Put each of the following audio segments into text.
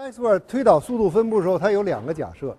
麦克斯韦尔推导速度分布的时候，它有两个假设。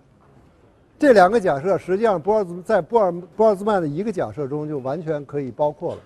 这两个假设实际上，波尔兹在波尔波尔兹曼的一个假设中就完全可以包括了。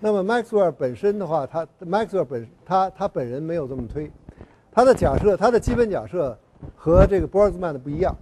那么麦克斯韦尔本身的话，他麦克斯韦尔本他他本人没有这么推，他的假设，他的基本假设和这个波尔兹曼的不一样。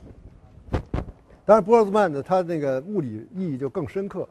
当然，波尔兹曼的他那个物理意义就更深刻。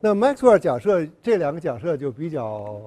那麦克斯韦尔假设这两个假设就比较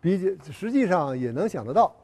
比较，实际上也能想得到，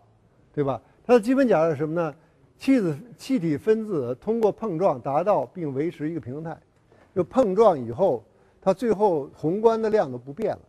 对吧？它的基本假设是什么呢？气子气体分子通过碰撞达到并维持一个平衡态，就碰撞以后，它最后宏观的量都不变了，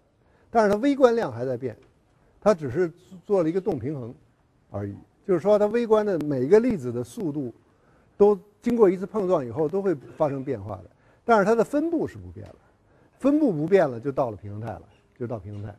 但是它微观量还在变，它只是做了一个动平衡而已。就是说，它微观的每一个粒子的速度都经过一次碰撞以后都会发生变化的，但是它的分布是不变了，分布不变了就到了平衡态了，就到平衡态。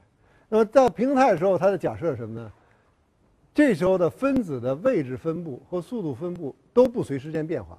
那么到平衡态的时候，它的假设是什么呢？这时候的分子的位置分布和速度分布都不随时间变化。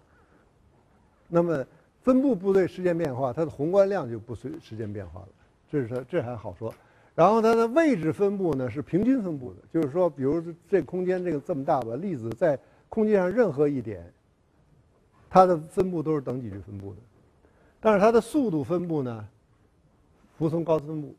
那么分布不对时间变化，它的宏观量就不随时间变化了。这是它这还好说。然后它的位置分布呢是平均分布的，就是说，比如这空间这个这么大吧，粒子在空间上任何一点，它的分布都是等几率分布的。但是它的速度分布呢，服从高斯分布。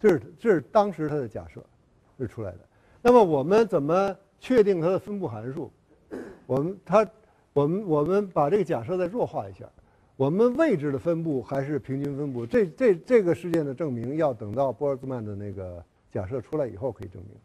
这是这是当时它的假设，是出来的。那么我们怎么确定它的分布函数？我们它，我们我们把这个假设再弱化一下，我们位置的分布还是平均分布？这这这个事件的证明要等到波尔兹曼的那个假设出来以后可以证明。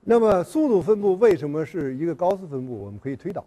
那么速度分布为什么是一个高斯分布？我们可以推导。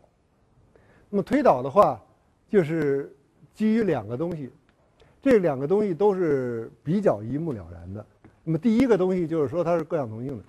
那么推导的话，就是基于两个东西，这两个东西都是比较一目了然的。那么第一个东西就是说它是各项同性的。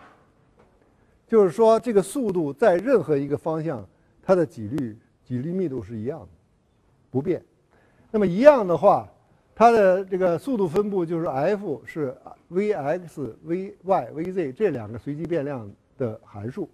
就是说，这个速度在任何一个方向，它的几率、几率密度是一样的，不变。那么一样的话，它的这个速度分布就是 f 是 v_x、v_y、v_z 这两个随机变量的函数，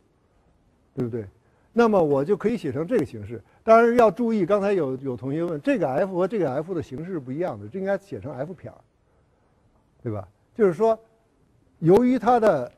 对不对？那么我就可以写成这个形式。当然要注意，刚才有有同学问，这个 f 和这个 f 的形式是不一样的，这应该写成 f 撇儿，对吧？就是说，由于它的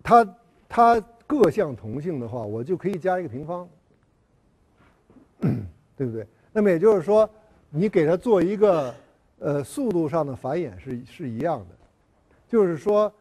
它。它各项同性的话，我就可以加一个平方，对不对？那么也就是说，你给它做一个呃速度上的繁衍是是一样的，就是说，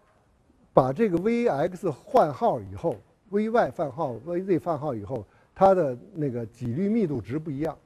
把这个 v_x 换号以后，v_y 换号，v_z 换号以后，它的那个几率密度值不一样。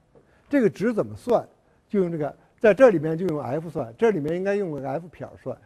这个值怎么算？就用这个，在这里面就用 f 算，这里面应该用个 f 撇算。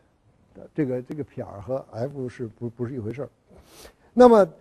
这个这个撇和 f 是不不是一回事儿？那么，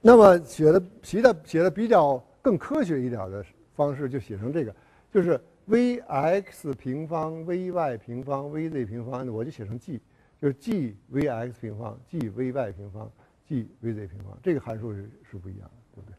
那么写的写的写的比较更科学一点的方式，就写成这个，就是 v_x 平方 v_y 平方 v_z 平方，我就写成 g，就是 g_v_x 平方 g_v_y 平方 g_v_z 平方，这个函数是是不一样的，对不对？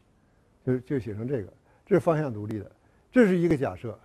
就是就写成这个，这是方向独立的，这是一个假设。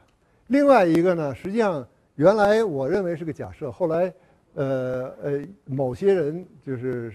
另外一个呢，实际上原来我认为是个假设，后来呃呃某些人就是。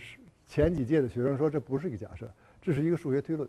前几届的学生说这不是一个假设，这是一个数学推论。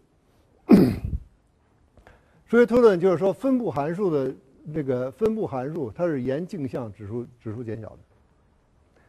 数学推论就是说分布函数的这个分布函数，它是沿径向指数指数减小的。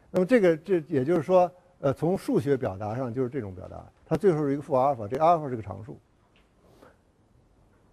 那么这个这也就是说，呃，从数学表达上就是这种表达，它最后是一个负阿尔法，这阿尔法是个常数。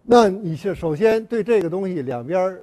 那你是首先对这个东西两边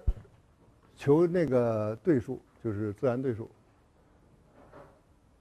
求那个对数，就是自然对数。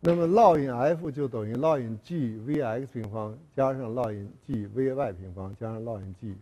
那么，ln f 就等于 ln g v_x 平方加上 ln g v_y 平方加上 ln g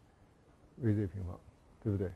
v_z 平方，对不对？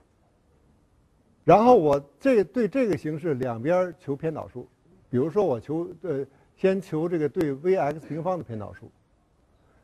然后我这对这个形式两边求偏导数，比如说我求呃先求这个对 v_x 平方的偏导数。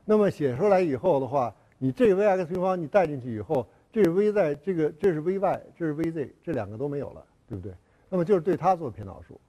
那么写出来以后的话，你这个 v_x 平方你带进去以后，这是 v 在这个这是 v_y 这是 v_z 这两个都没有了，对不对？那么就是对它做偏导数，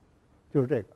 就是这个。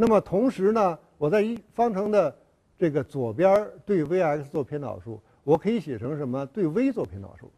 那么同时呢，我在一方程的这个左边对 v_x 做偏导数，我可以写成什么？对 v 做偏导数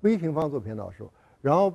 ，v 平方做偏导数，然后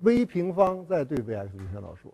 v 平方再对 v_x 做偏导数，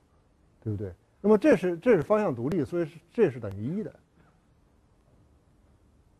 对不对？那么这是这是方向独立，所以是这是等于一的，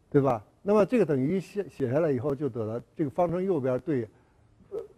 对吧？那么这个等于一写写下来以后，就得了这个方程右边对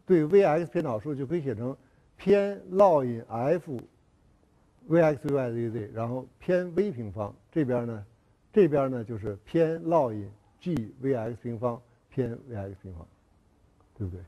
对 v_x 偏导数就可以写成偏 ln f。Vx vy zz，然后偏 v 平方这边呢，这边呢就是偏 log g v_x 平方偏 v_x 平方，对不对？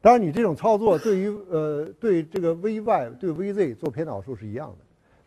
当然，你这种操作对于呃对这个 v_y 对 v_z 做偏导数是一样的，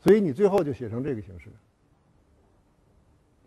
所以你最后就写成这个形式，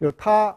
就是它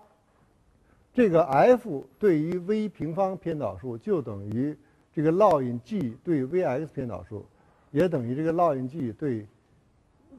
这个 f 对于 v 平方偏导数就等于这个 ln g 对 v_x 偏导数，也等于这个 ln g 对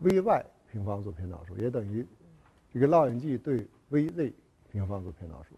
v_y 平方做偏导数，也等于这个 ln g 对 v_z 平方做偏导数。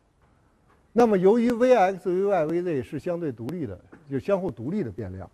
那么由于 v_x、v_y、v_z 是相对独立的，就相互独立的变量，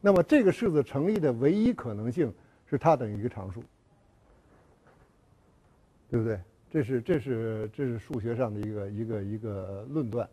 那么这个式子成立的唯一可能性是它等于一个常数，对不对？这是这是这是数学上的一个一个一个论断，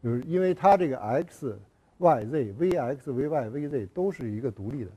就是因为它这个 x、y、z、v_x、v_y、v_z 都是一个独立的，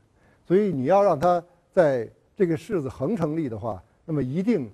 所以你要让它在这个式子恒成立的话，那么一定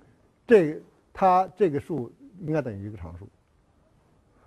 这它这个数应该等于一个常数。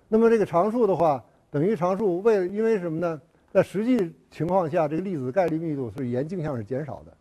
那么这个常数的话，等于常数，为因为什么呢？在实际情况下，这个粒子概率密度是沿径向是减少的，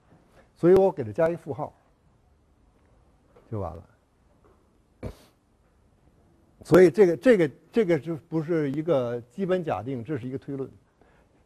所以我给它加一负号，就完了。所以这个这个这个就不是一个基本假定，这是一个推论，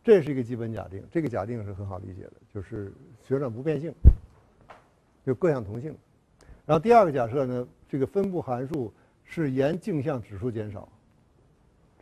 这是一个基本假定。这个假定是很好理解的，就是旋转不变性，就各项同性。然后第二个假设呢，这个分布函数是沿径向指数减少，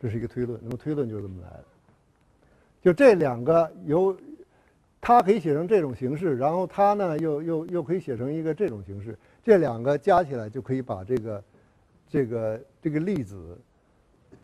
这是一个推论。那么推论就是这么来的。就这两个由它可以写成这种形式，然后它呢又又又可以写成一个这种形式，这两个加起来就可以把这个。这个这个粒子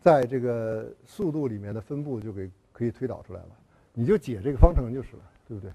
在这个速度里面的分布就给可以推导出来了，你就解这个方程就是了，对不对？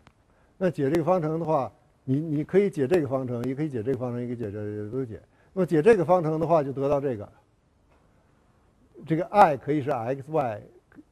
那解这个方程的话，你你可以解这个方程，也可以解这个方程，也可以解这都解。那么解这个方程的话，就得到这个，这个 i 可以是 x y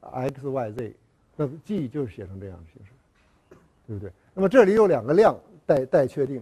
x y z，那 g 就是写成这样的形式，对不对？那么这里有两个量待待确定，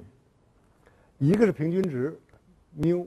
一个是平均值，mu。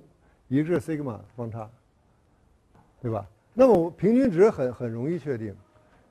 一个是 sigma 方差，对吧？那么平均值很很容易确定。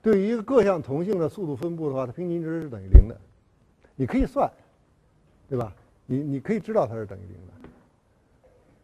对于一个各项同性的速度分布的话，它平均值是等于零的。你可以算，对吧？你你可以知道它是等于零的，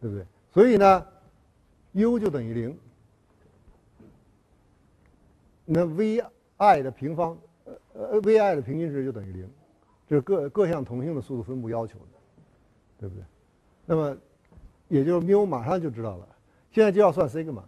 对不对？所以呢，u 就等于零。那 v_i 的平方，呃呃，v_i 的平均值就等于零，这是各各项同性的速度分布要求的，对不对？那么。也就是缪马上就知道了，现在就要算 sigma。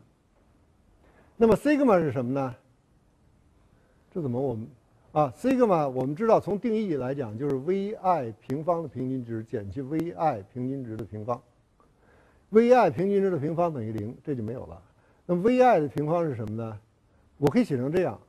那么 sigma 是什么呢？这怎么我们啊？sigma 我们知道从定义来讲就是 v_i 平方的平均值减去 v_i 平均值的平方。v_i 平均值的平方等于零，这就没有了。那 v_i 的平方是什么呢？我可以写成这样：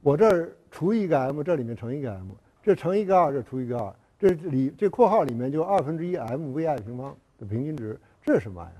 我这儿除一个 m，这里面乘一个 m，这乘一个二，这除一个二，这里这括号里面就二分之一 m v_i 平方。的平均值，这是什么玩意？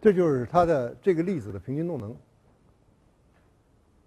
这就是它的这个粒子的平均动能，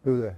对不对？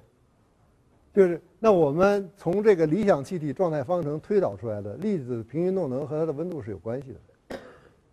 就是那我们从这个理想气体状态方程推导出来的粒子平均动能和它的温度是有关系的，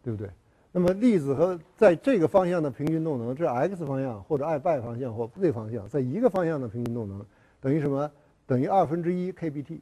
对不对？那么粒子和在这个方向的平均动能，这 x 方向或者 i 拜方向或 z 方向，在一个方向的平均动能等于什么？等于二分之一 kBt。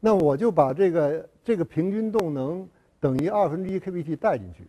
那我就把这个这个平均动能。等于二分之一 kBt 带进去，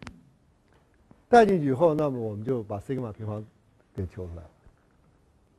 带进去以后，那么我们就把 sigma 平方给求出来，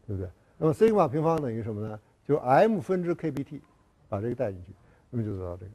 对不对？那么 sigma 平方等于什么呢？就 m 分之 kBt，把这个带进去，那么就得到这个。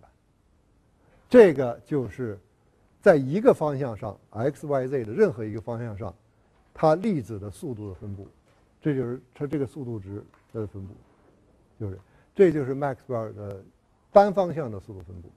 这个就是在一个方向上 x、y、z 的任何一个方向上，它粒子的速度的分布，这就是它这个速度值的分布，就是这就是 Maxwell 的单方向的速度分布。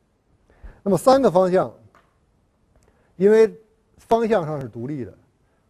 那么三个方向，因为方向上是独立的，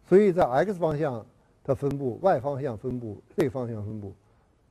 所以在 x 方向它分布，y 方向分布，z 方向分布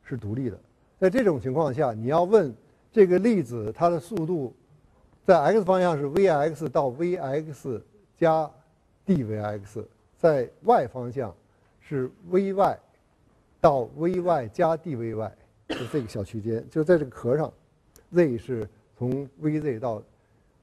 是独立的。在这种情况下，你要问这个粒子它的速度，在 x 方向是 v_x 到 v_x 加 d_v_x，在 y 方向是 v_y 到 v_y 加 d_v_y，就这个小区间，就在这个壳上，z 是从 v_z 到。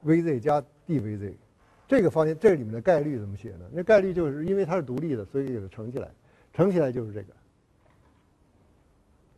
vz 加 dvz，这个方向这里面的概率怎么写呢？那概率就是因为它是独立的，所以给它乘起来，乘起来就是这个，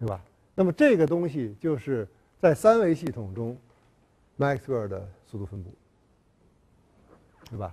对吧？那么这个东西就是在三维系统中，Maxwell 的速度分布，对吧？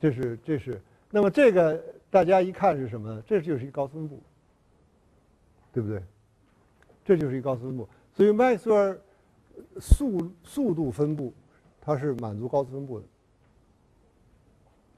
这是这是那么这个大家一看是什么呢？这就是一高斯分布，对不对？这就是一高斯分布。所以麦克斯韦尔速速度分布，它是满足高斯分布的。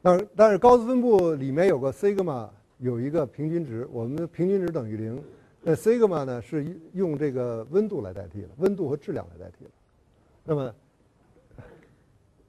但但是高斯分布里面有个 sigma，有一个平均值，我们的平均值等于零。那 sigma 呢是用这个温度来代替了，温度和质量来代替了。那么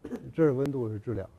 这是温度是质量，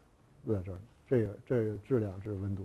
在这儿。这个这个质量这是温度，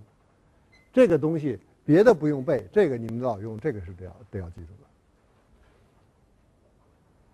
这个东西别的不用背，这个你们都要用，这个是得要得要记住的。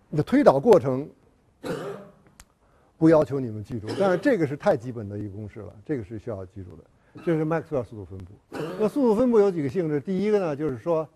你的推导过程 不要求你们记住，但是这个是太基本的一个公式了，这个是需要记住的。这是麦克斯韦速度分布。那速度分布有几个性质？第一个呢，就是说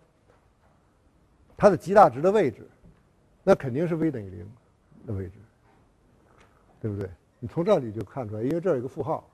它的极大值的位置，那肯定是 v 等于零的位置，对不对？你从这里就看出来，因为这儿有个负号。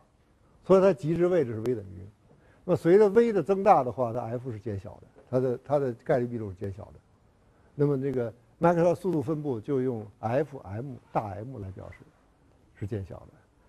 所以它极值位置是 v 等于零，那随着 v 的增大的话，它 f 是减小的，它的它的概率密度是减小的。那么这个麦克斯韦速度分布就用 f m 大 M 来表示，是减小的，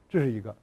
这是一个。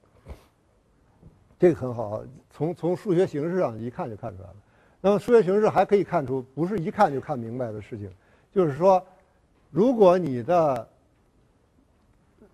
这个很好，从从数学形式上一看就看出来了。那么数学形式还可以看出，不是一看就看明白的事情，就是说，如果你的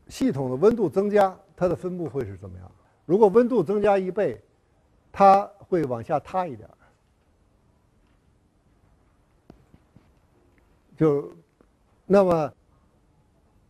系统的温度增加，它的分布会是怎么样？如果温度增加一倍，它会往下塌一点。就那么，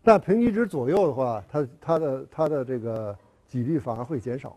在平均值左右的话，它它的它的这个几率反而会减少，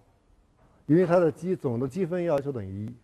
因为它的积总的积分要求等于一，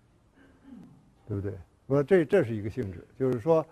对不对？我说这这是一个性质，就是说，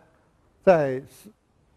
在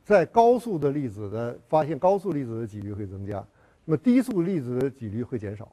在高速的粒子的发现高速粒子的几率会增加，那么低速粒子的几率会减少。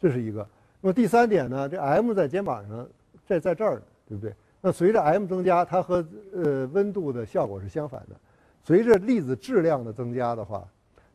这是一个。那么第三点呢？这 m 在肩膀上，在在这儿，对不对？那随着 m 增加，它和呃温度的效果是相反的。随着粒子质量的增加的话，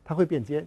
它会变尖。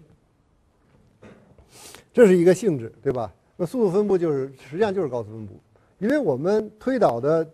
这是一个性质，对吧？那速度分布就是实际上就是高斯分布，因为我们推导的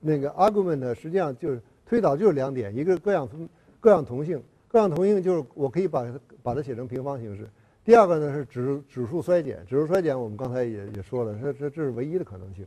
那个 argument 呢实际上就是推导就是两点：一个是各样分各样同性，各样同性就是我可以把把它写成平方形式。第二个呢是指指数衰减，指数衰减我们刚才也也说了，这这这是唯一的可能性，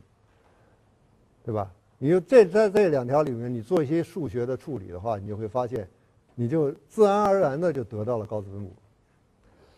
对吧？你就这在这两条里面，你做一些数学的处理的话，你就会发现，你就自然而然的就得到了高斯分布。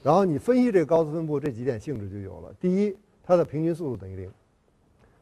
然后你分析这个高斯分布，这几点性质就有了。第一，它的平均速度等于零，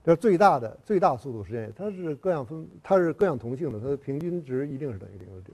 这是最大的最大速度实现，它是各样分，它是各样同性的，它的平均值一定是等于零的，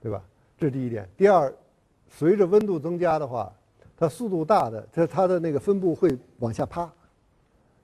对吧？这是第一点。第二。随着温度增加的话，它速度大的，它它的那个分布会往下趴。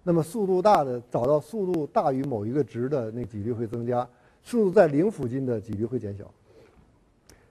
那么速度大的找到速度大于某一个值的那几率会增加，速度在零附近的几率会减小。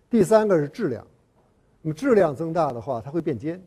第三个是质量，那么质量增大的话，它会变尖。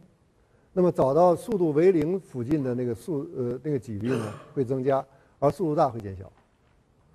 那么找到速度为零附近的那个速呃那个几率呢会增加，而速度大会减小，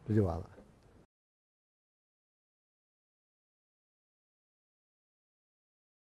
这就完了。